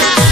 Yeah.